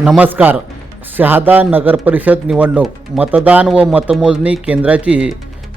नमस्कार. शहादा नगरपरिषद निवडणूक मतदान व मतमोजणी केंद्राची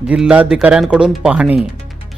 जिल्हाधिकाऱ्यांकडून पाहणी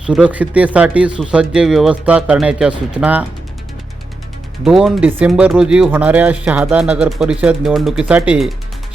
सुरक्षिततेसाठी सुसज्ज व्यवस्था करण्याच्या सूचना. दोन डिसेंबर रोजी होणाऱ्या शहादा नगरपरिषद निवडणुकीसाठी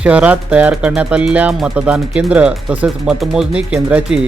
शहरात तयार करण्यात आलेल्या मतदान केंद्र तसेच मतमोजणी केंद्राची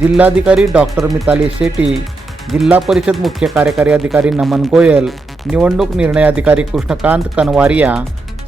जिल्हाधिकारी डॉक्टर मिताली शेट्टी जिल्हा परिषद मुख्य कार्यकारी अधिकारी नमन गोयल निवडणूक निर्णय अधिकारी कृष्णकांत कनवारिया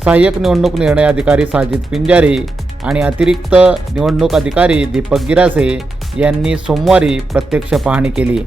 सहाय्यक निवडणूक निर्णय अधिकारी साजिद पिंजारी आणि अतिरिक्त निवडणूक अधिकारी दीपक गिरासे यांनी सोमवारी प्रत्यक्ष पाहणी केली.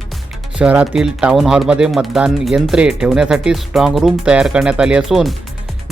शहरातील टाउन हॉलमध्ये मतदान यंत्रे ठेवण्यासाठी स्ट्रॉंग रूम तयार करण्यात आली असून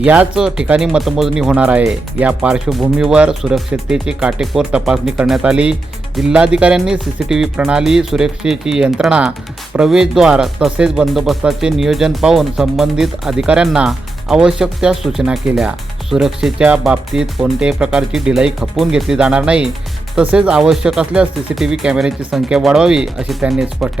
याच ठिकाणी मतमोजणी होणार आहे. या पार्श्वभूमीवर सुरक्षिततेची काटेकोर तपासणी करण्यात आली. जिल्हाधिकाऱ्यांनी सी सी टी व्ही प्रणाली सुरक्षेची यंत्रणा प्रवेशद्वार तसेच बंदोबस्ताचे नियोजन पाहून संबंधित अधिकाऱ्यांना आवश्यक त्या सूचना केल्या. सुरक्षेच्या बाबतीत कोणत्याही प्रकारची ढिलाई खपवून घेतली जाणार नाही. तसेच आवश्यक असल्यास सी सी टी व्ही कॅमेऱ्याची संख्या वाढवावी असे त्यांनी स्पष्ट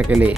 केले.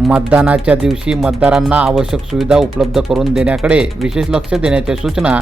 मतदानाच्या दिवशी मतदारांना आवश्यक सुविधा उपलब्ध करून देण्याकडे विशेष लक्ष देण्याच्या सूचना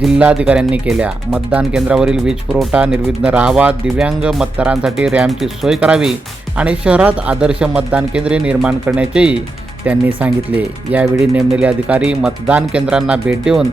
जिल्हाधिकाऱ्यांनी केल्या. मतदान केंद्रावरील वीज पुरवठा निर्विघ्न राहावा दिव्यांग मतदारांसाठी रॅम्पची सोय करावी आणि शहरात आदर्श मतदान केंद्रे निर्माण करण्याचेही त्यांनी सांगितले. यावेळी नेमलेले अधिकारी मतदान केंद्रांना भेट देऊन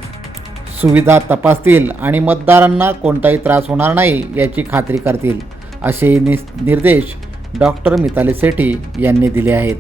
सुविधा तपासतील आणि मतदारांना कोणताही त्रास होणार नाही याची खात्री करतील असे नि निर्देश डॉक्टर मिताली सेठी यांनी दिले आहेत.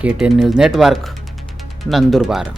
K ten news network Nandurbar.